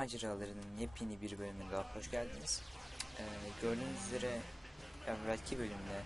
maceralarının yepyeni bir bölümüne daha hoş geldiniz. Ee, gördüğünüz üzere evvelki bölümde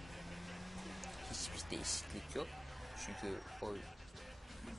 hiçbir değişiklik yok. Çünkü o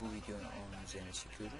bu videonun onun üzerine çekiyorum.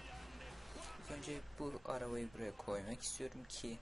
İlk önce bu arabayı buraya koymak istiyorum ki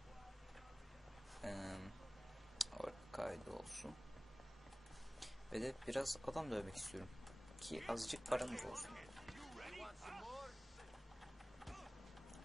orada kaydı olsun. Ve de biraz adam dövmek istiyorum ki azıcık paramız olsun.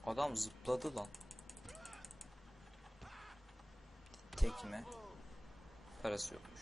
Adam zıpladı lan. Tekme. Parası yokmuş.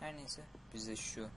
Her neyse bize şu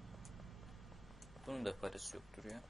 bunun da parası yoktur ya.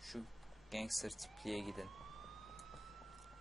Şu gangster tipliğe gidin.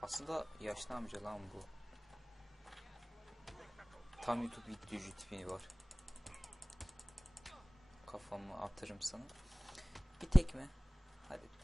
Aslında yaşlı amca lan bu. Tam YouTube videocu tipi var. Kafamı atarım sana. Bir tekme. Hadi.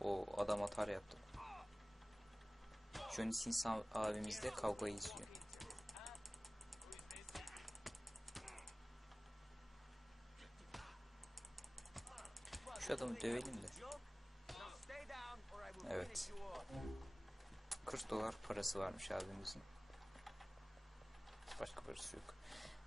O adam atar yaptı. Johnny Sins ab- abimiz de kavgayı izliyor. Şu adamı dövelim de. Evet. 40 dolar parası varmış abimizin. Başka parası yok.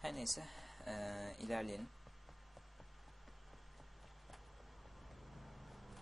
Her neyse eee, ilerleyelim.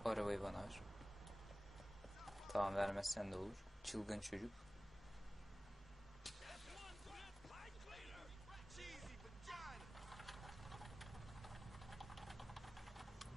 Arabayı bana ver. Tamam vermezsen de olur. Çılgın çocuk.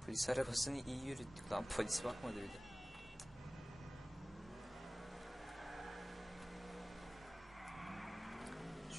Polis arabasını iyi yürüttük lan. Polis bakmadı bile.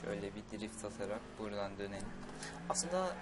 Şöyle bir drift atarak buradan dönelim. Aslında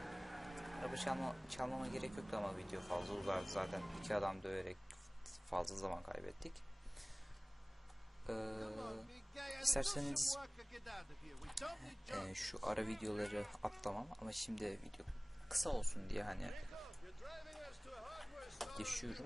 araba çalma, çalmama gerek yoktu ama video fazla uzardı zaten. iki adam döverek fazla zaman kaybettik. Ee, isterseniz e, şu ara videoları atlamam ama şimdi video kısa olsun diye hani geçiyorum.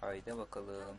Haydi bakalım.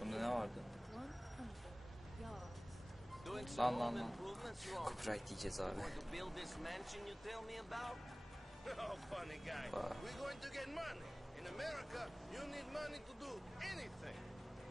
Bunda ne vardı? Lan lan lan. Copyright diyeceğiz abi. Oh, funny guy. Wow. We're going to get money. In America, you need money to do anything.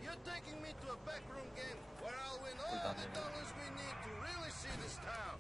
You're taking me to a backroom game where I'll win all the dollars we need to really see this town.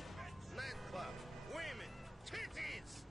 Nightclubs, women, titties.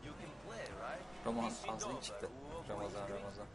You can play, right? Roman Easy ağzına dover. çıktı. Ramazan Ramazan.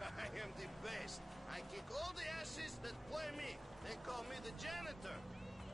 I am the best. I kick all the asses that play me. They call me the janitor.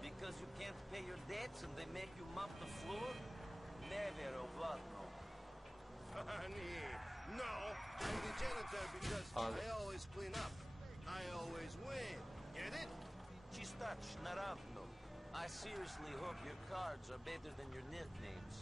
Because you can't pay your debts and they make you mop the floor? Never oh, what no. Funny. No, I'm the janitor because Abi. I always clean up. I always win. Get it? Чиста шнаравно. I seriously hope your cards are better than your nicknames.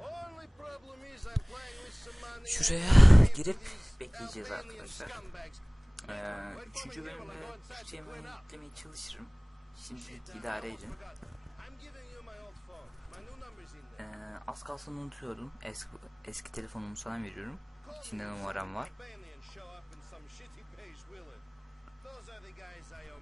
Only problem is I'm playing with some money. Şuraya and girip these bekleyeceğiz Albanian arkadaşlar. scumbags. Ee, üçüncü bölümde Türkçe'mi yüklemeye çalışırım. Şimdilik idare edin. az kalsın unutuyordum. Eski, eski telefonumu sana veriyorum. İçinde numaram var.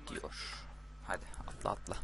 Diyor. Hadi atla atla.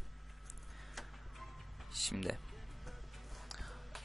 Şimdi.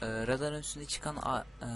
Ee, radarın üstünde çıkan a, e,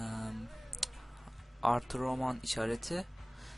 artı roman işareti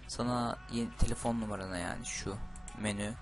sana yeni telefon numarana yani şu menü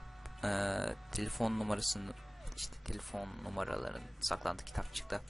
e, telefon numarasını işte telefon numaraların saklandığı kitapçıkta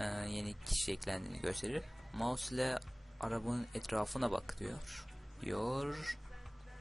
e, yeni kişi eklendiğini gösterir. Mouse ile arabanın etrafına bak diyor. Diyor.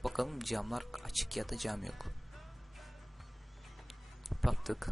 Bakalım camlar açık ya da cam yok. Baktık.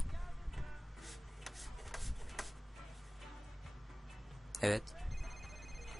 Evet.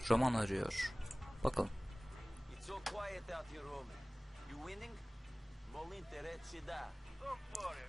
Roman arıyor. Bakalım.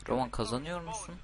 Roman kazanıyor musun?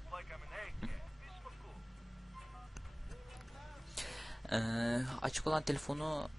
Ee, açık olan telefonu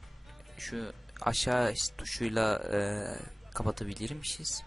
şu aşağı tuşuyla e, kapatabilirmişiz.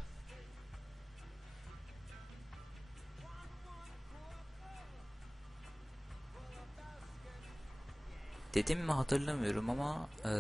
Dedim mi hatırlamıyorum ama e,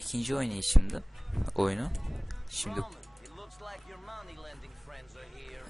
ikinci oynayışımdı oyunu. Şimdi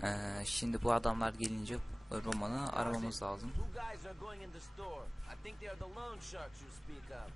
Ee, şimdi bu adamlar gelince Roman'ı aramamız lazım. Two guys are going in the store. I think they are the loan sharks you speak of.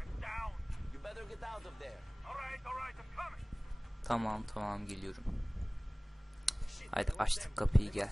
I'm down. You better get out of there. All right, all right, I'm coming. Tamam tamam geliyorum. Haydi açtık kapıyı gel.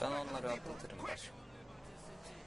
Ben onları atlatırım başım.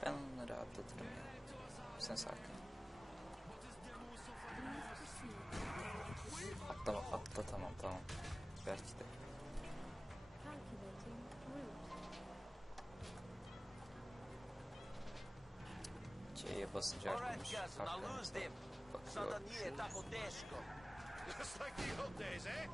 Ben onları atlatırım ya. Sen sakin. Atlama, atlatamam tamam. Belki de. Calculating route. C'ye basınca All right, arkadaş. cousin, I'll lose them. Bakıyor. Sadanie Tapodesco. Just like the old days, eh?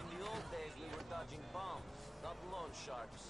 In the old days, we were dodging bombs, not loan sharks.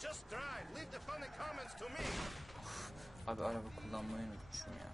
Just drive. Leave the funny comments to me. Abi araba kullanmayı unutmuşum ya.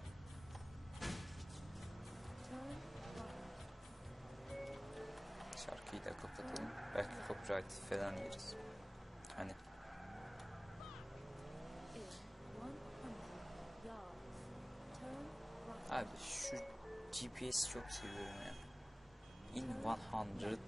Şarkıyı da kapatalım. Belki copyright falan yeriz. Hani In 100 yards. Turn right. abi şu GPS'i çok seviyorum ya. In 100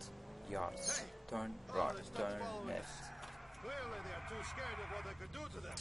yards. Turn right, turn left. Clearly, they are too scared of what I could do to them.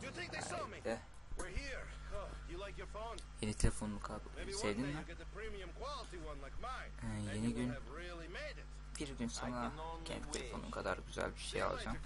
Do you think they saw me? De We're here. Oh, you like your phone? yeni Maybe one sevdin day mi? you get a premium quality one like mine. Ee, yeni gün bir gün sana kendi telefonun kadar güzel bir şey you alacağım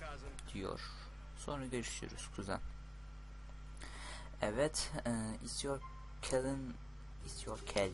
diyor. Sonra görüşürüz kuzen. Evet, e, is your Kellen is your Kel.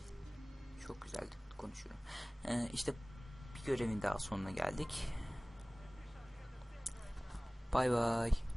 Çok güzel konuşuyorum. E, işte bir görevin daha sonuna geldik. バイバイ。